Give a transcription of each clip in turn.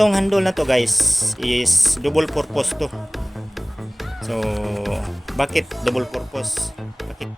itong handle na to guys is double purpose to. So, bakit double purpose? Bakit?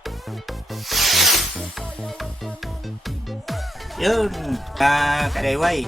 Yun, uh, kadayway,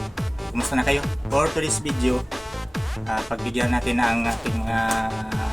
kumusta na kayo? For today's video, uh, pagbigyan natin ang ating mga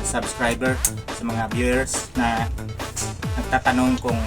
subscriber sa mga viewers na nagtatanong kung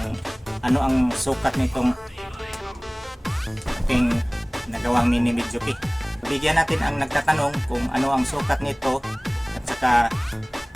ano ang sukat nitong ating nagawang mini Mitsuki. Bigyan natin ang nagtatanong kung ano ang sukat nito at saka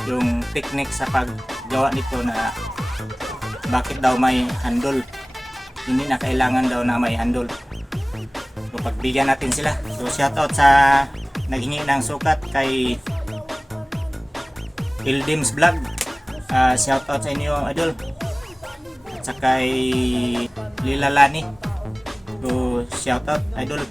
yung technique sa paggawa nito na bakit daw may handle. Hindi na kailangan daw na may handle. So pagbigyan natin sila. So shoutout sa naghingi ng sukat kay Pildims Vlog. Uh, shoutout sa inyo idol. At saka kay Lila Lani. So shoutout idol.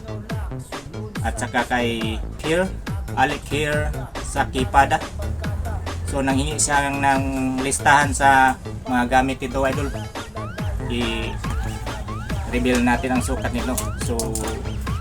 At saka kay Kier, Alec Kier Sakipada. So nanghingi siya ng listahan sa mga gamit ito idol. I reveal natin ang sukat nito. So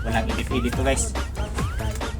walang edit-edit to guys.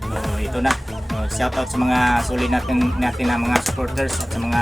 So ito na. So, shoutout sa mga suli natin natin na mga supporters at sa mga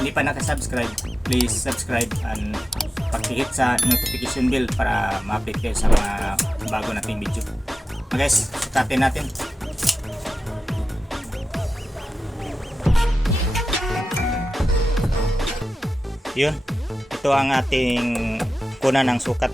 hindi pa nakasubscribe, please subscribe and pag-hit sa notification bell para ma-update kayo sa mga bago nating video. Mga guys, sukatin natin. Yun, ito ang ating kuna ng sukat.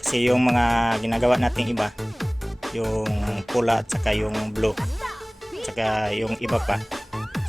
Kasi yung mga ginagawa nating iba, yung pula at saka yung blue, at saka yung iba pa.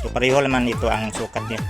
So pareho naman ito ang sukat niya.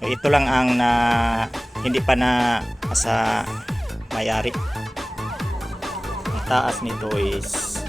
So, ito lang ang na hindi pa na sa mayari. Ang taas nito is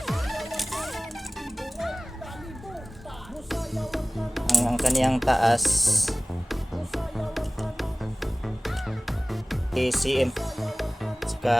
ang, ang kaniyang taas cm saka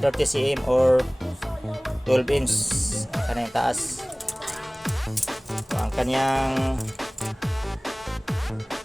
30 cm or 12 inch. Ang kaniyang taas. So, ang kaniyang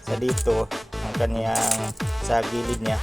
sa dito ang kaniyang sa gilid niya.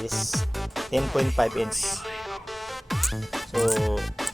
Is 10.5 inch. So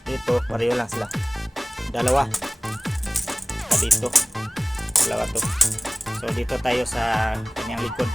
dito pareho lang sila. Dalawa. Sa dito. Dalawa to. So dito tayo sa kanyang likod.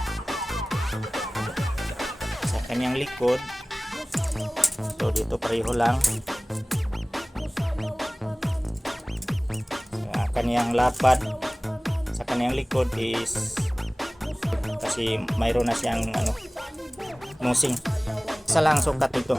Sa kanyang likod. So dito pareho lang sa kanyang lapad sa kanyang likod is kasi mayroon na siyang ano musing. Isa lang sukat ito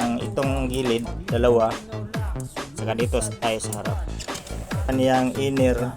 ang itong gilid dalawa. Saka dito tayo sa harap. Kaniyang inner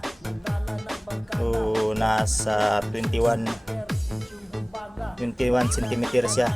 so nasa 21 21 cm siya.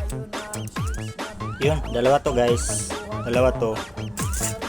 Yun dalawa to guys. Dalawa to.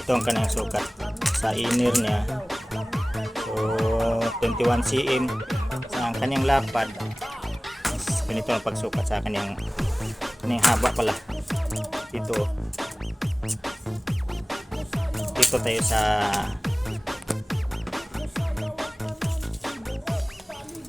Ito ang kaniyang sukat. Sa inner niya 21 cm sa kanyang lapad. Ganito ang pagsukat sa kanyang kanyang haba pala. Dito. Dito tayo sa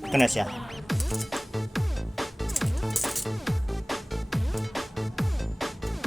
ito na siya.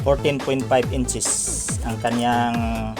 fourteen point five inches ang kanyang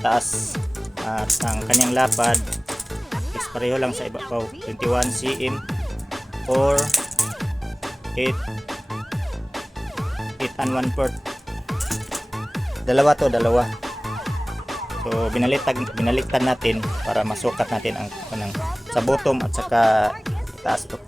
taas at ang kanyang lapad pareho lang sa ibabaw 21 cm or 8 8 and 1 fourth. Dalawa to dalawa. So binaliktad binaliktad natin para masukat natin ang kanang sa bottom at saka taas to.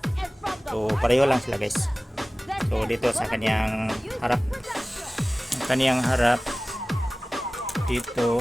So pareho lang sila guys. So dito sa kanyang harap. Ang kanyang harap dito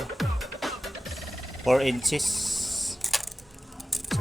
4 inches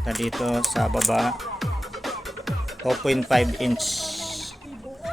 saka dito sa baba. 2.5 inch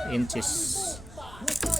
inches.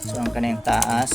So ang kanyang taas.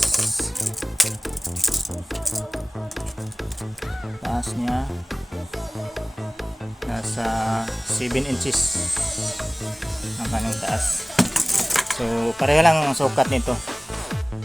Taas niya. Nasa 7 inches ang kanyang taas. So pareho lang ang sukat nito.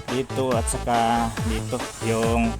Dito at saka dito yung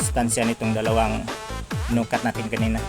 distansya nitong dalawang nukat natin kanina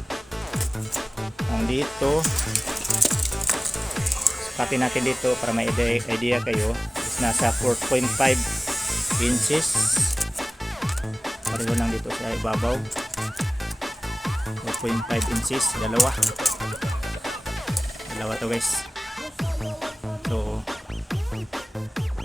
ang dito. Sukatin natin dito para may idea, kayo. Is nasa 4.5 inches. Pareho lang dito sa ibabaw. 4.5 inches dalawa. Dalawa to guys. So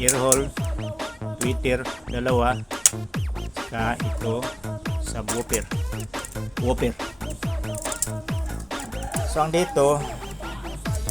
ear hole tweeter dalawa. Saka ito subwoofer woofer so ang dito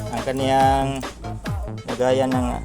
ang kaniyang lagayan ng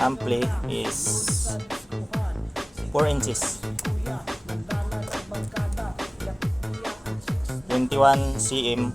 ampli is 4 inches. 21 cm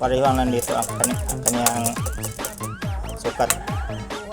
pareho ang nandito ang, ang kaniyang sukat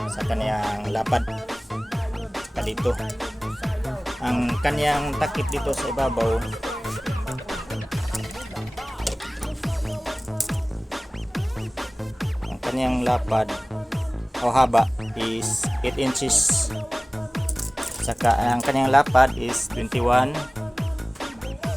sa kaniyang lapad. Saka dito ang kaniyang takip dito sa ibabaw ang kaniyang lapad o haba is 8 inches. Saka ang kaniyang lapad is 21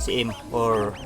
cm or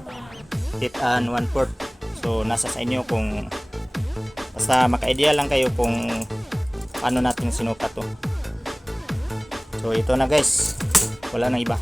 8 and 1 fourth so nasa sa inyo kung basta maka-idea lang kayo kung paano natin sinukat to. So ito na guys. Wala na iba.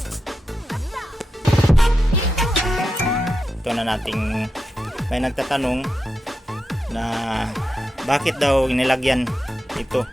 Ito na nating may nagtatanong na bakit daw inilagyan ito?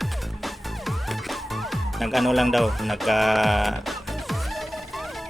Nag-ano lang daw nagka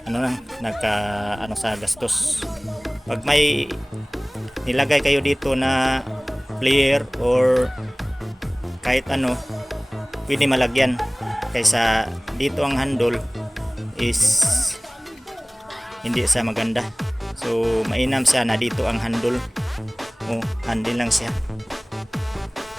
ano lang nagka ano sa gastos. Pag may nilagay kayo dito na player or kahit ano pwede malagyan. Kaysa dito ang handle is hindi siya maganda. So mainam siya na dito ang handle. O handle lang siya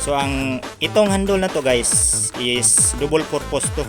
so ang itong handle na to guys is double purpose to.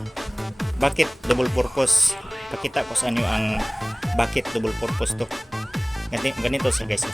Bakit double purpose? Pakita ko sa inyo ang bakit double purpose to. Ganito, ganito siya guys.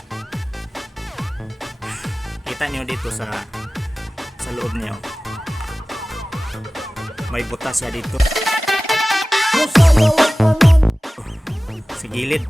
Kita nyo dito sa sa loob niya oh. may butas siya dito. Sa gilid.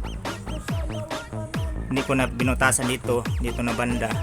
Hindi ko na binutasan dito dito na banda.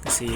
Kasi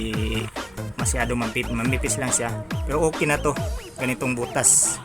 masyado mampip, mamipis lang siya. Pero okay na to ganitong butas.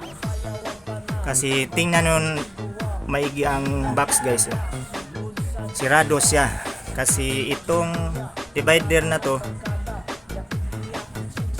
Kasi tingnan nun maigi ang box guys oh. sirado siya. Kasi itong divider na to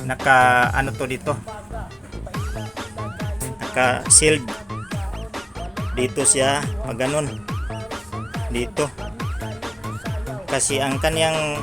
naka ano to dito? Naka sealed dito siya pag ganun dito. Kasi ang kanyang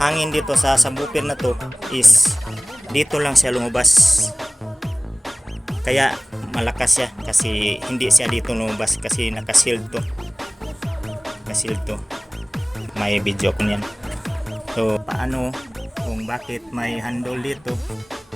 hangin dito sa subwoofer na to is dito lang siya lumabas. Kaya malakas siya kasi hindi siya dito lumabas kasi naka sealed to. Naka sealed to. May video ko niyan. So paano kung bakit may handle dito?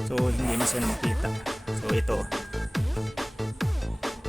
So hindi siya makita so ito.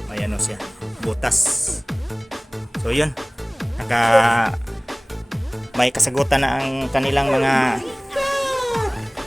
May ano siya. Butas. So yun. Naka may kasagutan na ang kanilang mga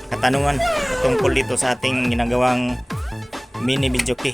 katanungan tungkol dito sa ating ginagawang mini video key.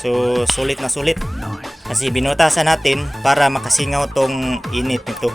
So sulit na sulit. Kasi binutasan natin para makasingaw tong init nito.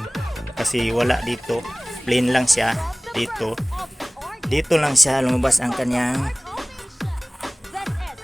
Kasi wala dito plain lang siya dito. Dito lang siya lumabas ang kanyang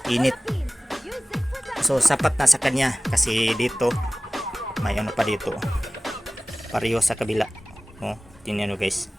init. So sapat na sa kanya kasi dito may ano pa dito pareho sa kabila oh, tingnan nyo guys.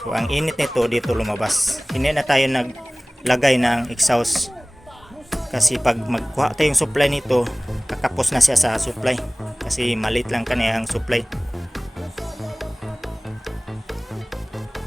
So ang init nito dito lumabas. Hindi na tayo naglagay ng exhaust. Kasi pag magkuha tayong supply nito kakapos na siya sa supply. Kasi malit lang kanya ang supply.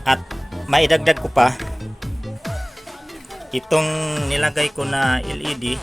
At maidagdag ko pa itong nilagay ko na LED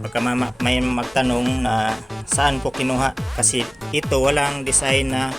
pagka ma- may magtanong na saan ko kinuha. Kasi ito walang design na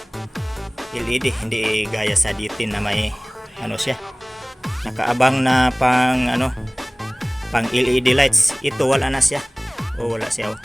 LED hindi gaya sa DT na may ano siya nakaabang na pang ano pang LED lights. Ito wala na siya. O wala siya oh.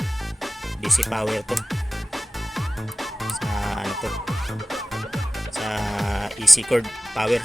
DC power to. Sa ano to? Sa easy cord power.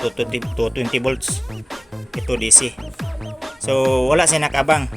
220, 220 volts. Ito DC so wala siya nakabang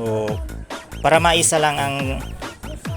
so para maisa lang ang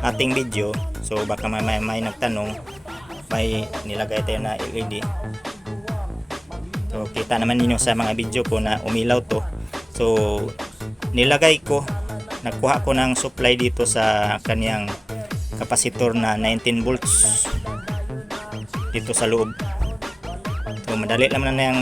ating video so baka may, may, may nagtanong may nilagay tayo na LED so kita naman ninyo sa mga video ko na umilaw to. So nilagay ko nagkuha ko ng supply dito sa kaniyang kapasitor na 19 volts dito sa loob. So madali lang na yung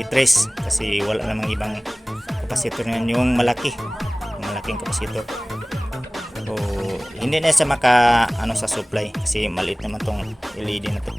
i-trace kasi wala namang ibang kapasitor nga yung malaki malaking kapasitor so hindi na siya maka ano sa supply kasi maliit naman tong LED na to.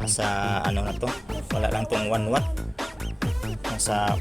Nasa ano na to? Wala lang tong 1 watt. Nasa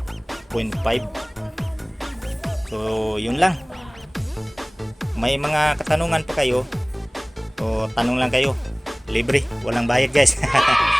0.5 so yun lang. May mga katanungan pa kayo o tanong lang kayo. Libre. Walang bayad guys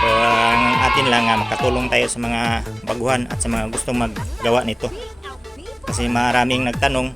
so ang atin lang nga makatulong tayo sa mga baguhan at sa mga gustong maggawa nito. Kasi maraming nagtanong.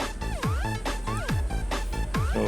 So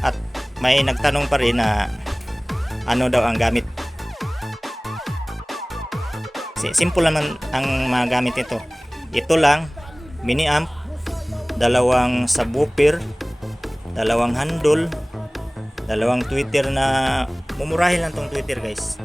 at may nagtanong pa rin na ano daw ang gamit. Si- simple naman ang mga gamit nito. Ito lang mini amp dalawang subwoofer dalawang handle dalawang tweeter na mumurahin lang tong tweeter guys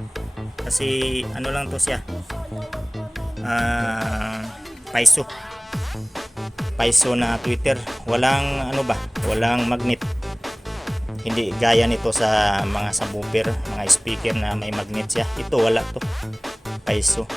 kasi ano lang to siya. Ah paiso. Paiso na tweeter walang ano ba? Walang magnet. Hindi gaya nito sa mga subwoofer mga speaker na may magnet siya. Ito wala to. Paiso.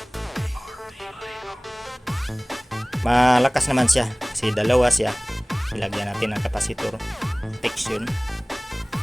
Malakas naman siya. Kasi dalawa siya. Ilagyan natin ng kapasitor. Protection.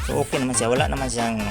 So okay naman siya. Wala naman siyang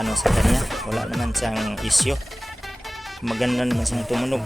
ano sa kanya? Wala naman siyang issue. Maganda naman siyang tumunog.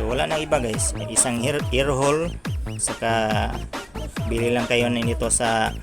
So wala na iba guys. Isang ear, ear hole. Saka bili lang kayo na nito sa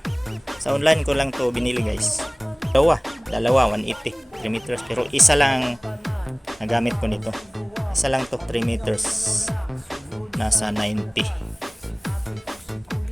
sa online ko lang to binili guys. Dalawa. Dalawa 180 3 meters. Pero isa lang nagamit ko nito. Isa lang to 3 meters. Nasa 90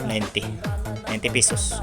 90 90 pesos.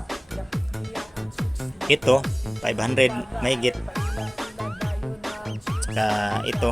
Ito 500 mahigit saka ito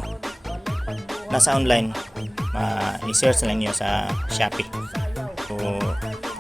nasa online. Ma-search lang nyo sa Shopee. So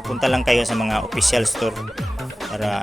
pupunta lang kayo sa mga official store para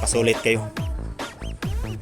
pasulit kayo.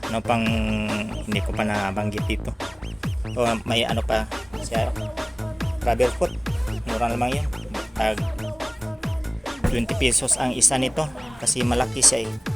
Ano pang hindi ko pa nabanggit dito? So may ano pa siya rubber foot mura lamang yan. Tag 20 pesos ang isa nito kasi malaki siya eh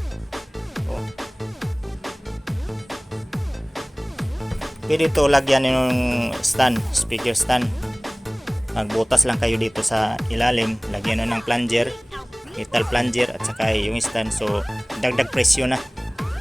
pwede ito lagyan ng stand speaker stand. Magbutas lang kayo dito sa ilalim. Lagyan na ng plunger metal plunger at saka yung stand. So dagdag presyo na.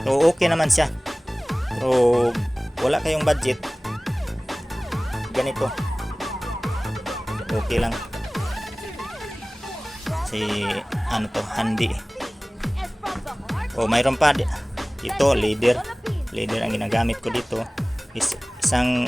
So okay naman siya. Pero wala kayong budget. Ganito. Okay lang. Si ano to handy. O mayroon pa. Di- ito leader. Leader ang ginagamit ko dito is isang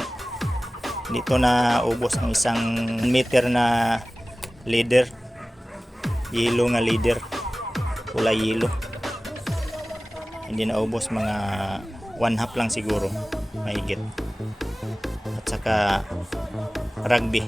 dito na ubos ang isang meter na leader yellow nga leader kulay yellow. Hindi na ubos mga one half lang siguro. Mahigit. At saka rugby.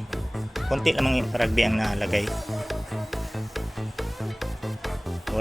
Konti lamang rugby ang nalagay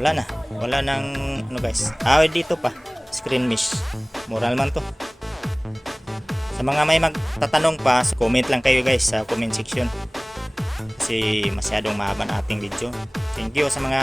wala na. Wala nang ano guys? Ah dito pa. Screen mesh. Moral man to sa mga may magtatanong pa comment lang kayo guys sa comment section. Kasi masyadong mahaba na ating video. Thank you sa mga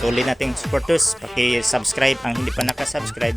solid nating supporters. Paki-subscribe ang hindi pa nakasubscribe.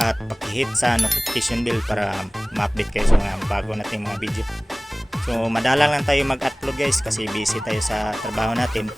At paki-hit sa notification bell para ma-update kayo sa mga bago nating mga video. So madalang lang tayo mag-upload guys kasi busy tayo sa trabaho natin.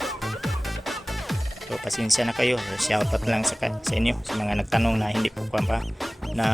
So pasensya na kayo. Shoutout lang sa, sa inyo sa mga nagtanong na hindi po pa na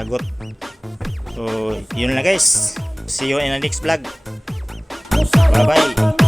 sagot. So yun lang guys. See you in the next vlog. Bye